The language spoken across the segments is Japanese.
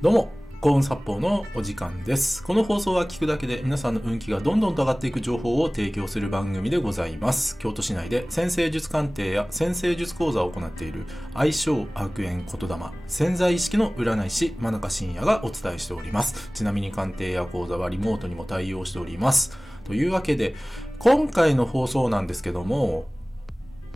どうも、幸運殺法のお時間です。この放送は聞くだけで皆さんの運気がどんどんと上がっていく情報を提供する番組でございます。京都市内で先生術鑑定や先生術講座を行っている相性悪縁言霊潜在意識の占い師真中信也がお伝えしております。ちなみに鑑定や講座はリモートにも対応しております。というわけで、今回の放送なんですけども、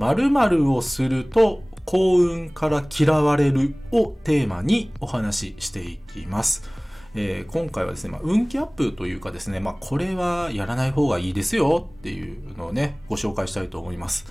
〇〇をすると幸運から嫌われるをテーマにお話ししていきます。えー今回はですね、まあ、運気アップというかですね、まあ、これはやらない方がいいですよっていうのをね、ご紹介したいと思います。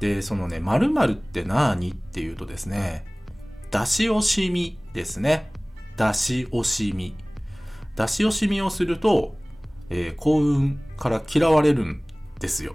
で、そのね、〇〇って何っていうとですね、出し惜しみですね。出し惜しみ。出し惜しみをすると、えー幸運から嫌われるんですよ。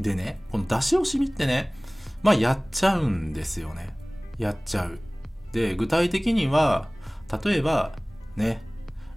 でね、この出し惜しみってね、まあやっちゃうんですよね。やっちゃう。で、具体的には、例えば、ね、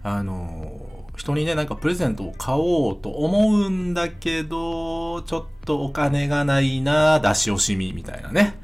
あのー人にね、なんかプレゼントを買おうと思うんだけど、ちょっとお金がないな、出し惜しみみたいなね。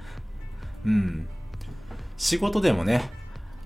うん。仕事でもね、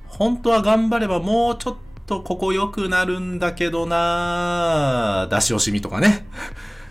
本当は頑張ればもうちょっとここ良くなるんだけどな、出し惜しみとかね。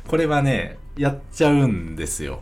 これはね、やっちゃうんですよ。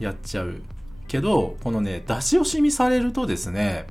やっちゃう。けど、このね、出し惜しみされるとですね、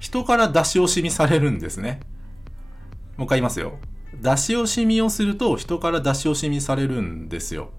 人から出し惜しみされるんですね。もう一回言いますよ。出し惜しみをすると人から出し惜しみされるんですよ。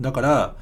だから、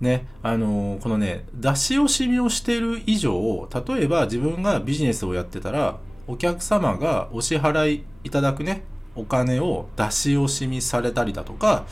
ね、あのーこのね、出し惜しみをしている以上、例えば自分がビジネスをやってたら、お客様がお支払いいただくね、お金を出し惜しみされたりだとか、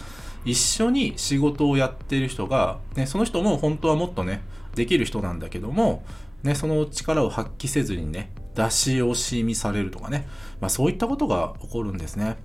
一緒に仕事をやってる人が、ね、その人も本当はもっとね、できる人なんだけども、ね、その力を発揮せずにね、出し惜しみされるとかね、まあそういったことが起こるんですね。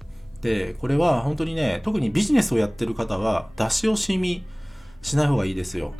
で、これは本当にね、特にビジネスをやってる方は、出し惜しみしない方がいいですよ。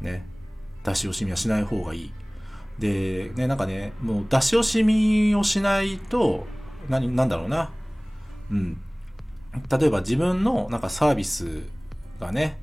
ね。出し惜しみはしない方がいい。で、ね、なんかね、もう出し惜しみをしないと、何、なんだろうな。うん。例えば自分のなんかサービスがね、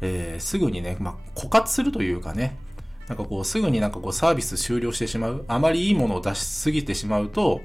えーすぐにね、まあ、枯渇するというかね、なんかこう、すぐになんかこう、サービス終了してしまう。あまりいいものを出しすぎてしまうと、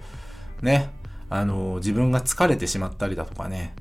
ね、あの、自分が疲れてしまったりだとかね、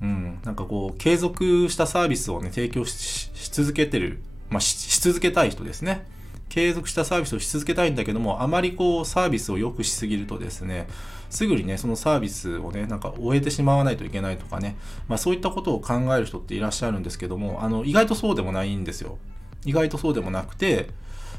うん、なんかこう、継続したサービスをね、提供し続けてる、まあし、し続けたい人ですね。継続したサービスをし続けたいんだけども、あまりこう、サービスを良くしすぎるとですね、すぐにね、そのサービスをね、なんか終えてしまわないといけないとかね、まあそういったことを考える人っていらっしゃるんですけども、あの、意外とそうでもないんですよ。意外とそうでもなくて、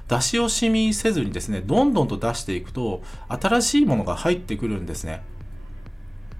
出し惜しみせずにですね、どんどんと出していくと、新しいものが入ってくるんですね。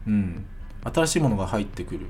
うん。新しいものが入ってくる。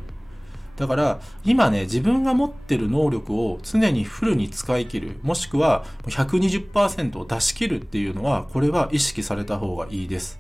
だから、今ね、自分が持ってる能力を常にフルに使い切る、もしくは120%を出し切るっていうのは、これは意識された方がいいです。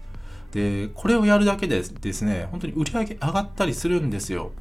で、これをやるだけでですね、本当に売上上がったりするんですよ。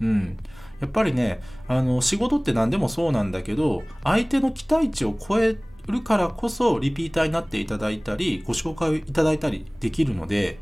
うん。やっぱりね、あの、仕事って何でもそうなんだけど、相手の期待値を超えるからこそ、リピーターになっていただいたり、ご紹介をいただいたりできるので、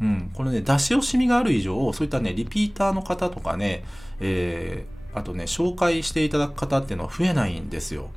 うん、これね、出し惜しみがある以上、そういったね、リピーターの方とかね、えー、あとね、紹介していただく方っていうのは増えないんですよ。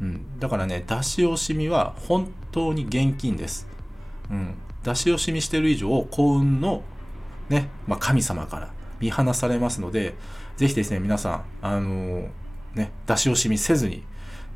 うん、だからね、出し惜しみは本当に厳禁です。うん、出し惜しみしてる以上、幸運のね、まあ、神様から見放されますので、ぜひですね、皆さん、あのーね、出し惜しみせずに、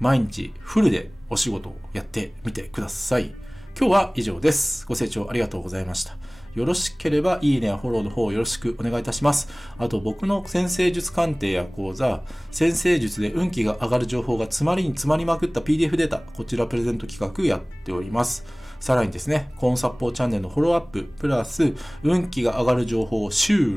毎日フルでお仕事をやってみてください。今日は以上です。ご清聴ありがとうございました。よろしければ、いいねやフォローの方よろしくお願いいたします。あと、僕の先生術鑑定や講座、先生術で運気が上がる情報が詰まりに詰まりまくった PDF データ、こちらプレゼント企画やっております。さらにですね、コーンサッポーチャンネルのフォローアップ、プラス、運気が上がる情報を週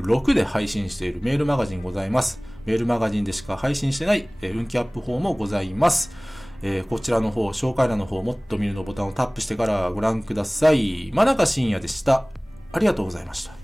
6で配信しているメールマガジンございます。メールマガジンでしか配信してない、え運気アップ法もございます。えーこちらの方、紹介欄の方、もっと見るのボタンをタップしてからご覧ください。真中信也でした。ありがとうございました。